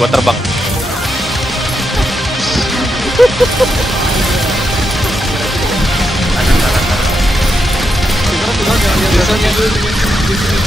Gua terbang. Biasanya